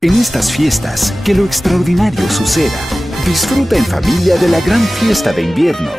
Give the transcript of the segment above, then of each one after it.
En estas fiestas, que lo extraordinario suceda. Disfruta en familia de la gran fiesta de invierno.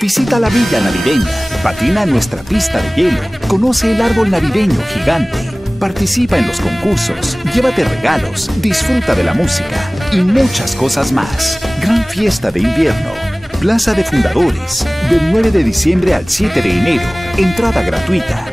Visita la villa navideña, patina nuestra pista de hielo, conoce el árbol navideño gigante, participa en los concursos, llévate regalos, disfruta de la música y muchas cosas más. Gran fiesta de invierno. Plaza de Fundadores, del 9 de diciembre al 7 de enero. Entrada gratuita.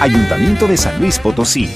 Ayuntamiento de San Luis Potosí.